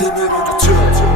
Denerim tüm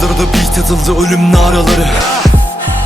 Hazırda beat atıldı ölüm naraları.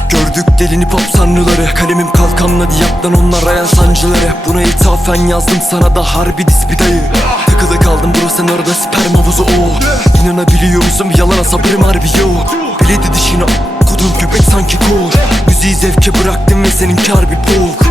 Gördük delini pop sanrıları. Kalemim kalkanladı yaptan onlar ayan sancıları. Buna ithafen yazdım sana da harbi dispi dayı Takılı kaldım burası orada sperm havuzu o İnanabiliyor musun? Yalana sabrım harbi yok Biledi dişine kudum köpek sanki koş Müziği zevke bıraktım ve senin kar bir bok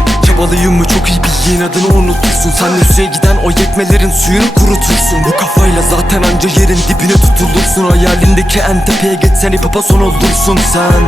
Çabalıyım mı? Çok iyi bildiğin adını unutursun. Sen suya giden o yetmelerin suyunu kurutursun. Bu kafayla zaten anca yerin dibine tutulursun. Hayalindeki en tepeye geçsen hip son olursun sen.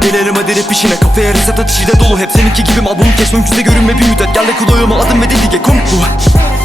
Gelelim hadi rap işine kafaya reset at içinde dolu. Hep seninki gibi albüm kes mümkünse görünme bir müddet. Gel de kulağıma adım ve dedi ki komik bu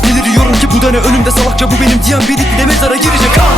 Deliriyorum ki bu da ne? Önümde salakça bu benim diyen biri de mezara girecek ha!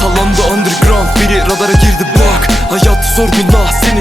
Sallandı underground biri radara girdi bak. Hayatı sorgula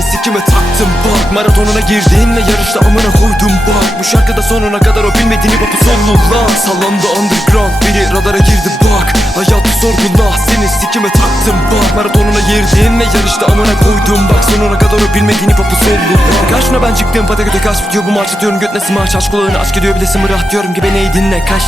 seni sikime taktım bak. Maratonuna girdiğinle yarışta amına koydum bak. Bu şarkıda sonuna kadar o bilmediğini papu sonu lan. Sallandı underground biri radara girdi bak. Hayatı sorgula seni sikime taktım bak. Maratonuna girdiğinle yarışta amına koydum bak. Sonuna kadar o bilmediğini papu sonu lan. Karşına ben çıktım pataküte kaç bitiyor bu maç atıyorum göt nesi maç Aç kulağını aç gidiyor bilesin mırah diyorum ki beni dinle kaş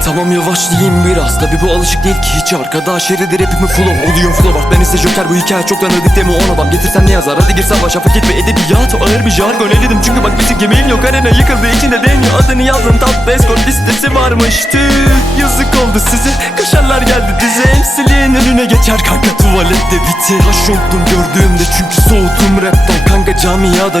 Tamam yavaşlayayım biraz. Tabi bu alışık değil ki hiç arkadaş. Şeridi rapimi flow. Oluyor flow art Ben ise joker bu hikaye çok tanıdık deme. On adam Getirsen ne yazar? Hadi gir savaşa. Fakir ve edebiyat. O ağır bir jargon eledim. Çünkü bak bizim gemiğim yok. Arena yıkıldı içinde deniyor. Adını yazdım Tatlı escort listesi varmış. Tüh yazık oldu size. Kaşarlar geldi dize. MC'liğin önüne geçer kanka tuvalette biti Taş oldum gördüğümde çünkü soğudum rapten Kanka camiada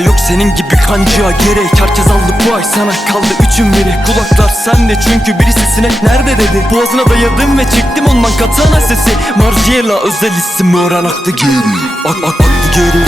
yok senin gibi kancığa gerek. Herkes aldı bu ay sana kaldı üçün biri. Kulaklar sende çünkü birisi sinek nerede dedi. Boğazına dayadım ve çektim ondan katana sesi. Margiela özel isim öğren aktı geri. Ak ak aktı geri.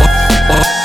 Ak ak